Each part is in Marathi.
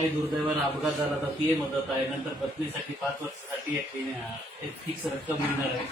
काही दुर्दैवानं अपघात झाला तर ती मदत आहे. नंतर पत्नीसाठी पाच वर्षासाठी एक फिक्स रक्कम मिळणार आहे.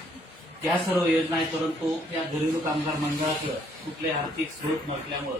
त्या सर्व योजना आहेत परंतु या घरेलू कामगार मंडळाचं कुठले आर्थिक स्रोत नसल्यामुळं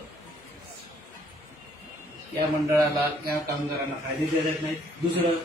या मंडळाला या कामगारांना फायदे देत नाहीत. दुसरं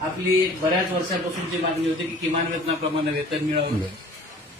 आपली बऱ्याच वर्षापासूनची मागणी होती की किमान वेतनाप्रमाणे वेतन मिळावं.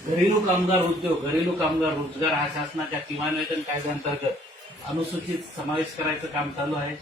घरेलू कामगार उद्योग घरेलू कामगार रोजगार हा शासनाच्या किमान वेतन कायद्याअंतर्गत अनुसूचित समावेश करायचं काम चालू आहे.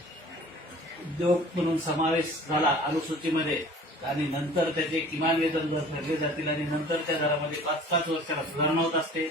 उद्योग म्हणून समावेश झाला अनुसूचीमध्ये. आणि नंतर त्याचे किमान वेतन दर ठरले जातील आणि नंतर त्या दरामध्ये पाच पाच वर्षाला सुधारणा होत असते.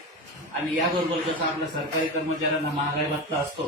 आणि याबरोबर जसा आपल्या सरकारी कर्मचाऱ्यांना महागाई भत्ता असतो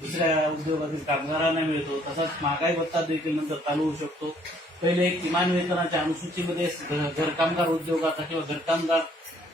दुसऱ्या उद्योगातील कामगारांना मिळतो तसाच महागाई भत्ता देखील नंतर चालू होऊ शकतो. पहिले किमान वेतनाच्या अनुसूचीमध्ये घरकामगार उद्योगाचा किंवा घरकामगार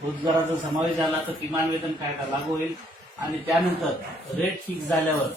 रोजगाराचा समावेश झाला तर किमान वेतन कायदा लागू होईल. आणि त्यानंतर रेट फिक्स झाल्यावर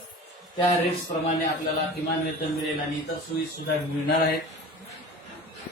त्या रेट्स प्रमाणे आपल्याला किमान वेतन मिळेल आणि इतर सोयी सुद्धा मिळणार आहेत.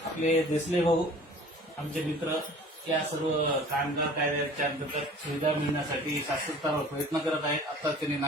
आपले देसले भाऊ आमचे मित्र या सर्व कामगार कायद्याच्या अंतर्गत सुविधा मिळण्यासाठी शाश्वतपणे प्रयत्न करत आहेत. आता त्यांनी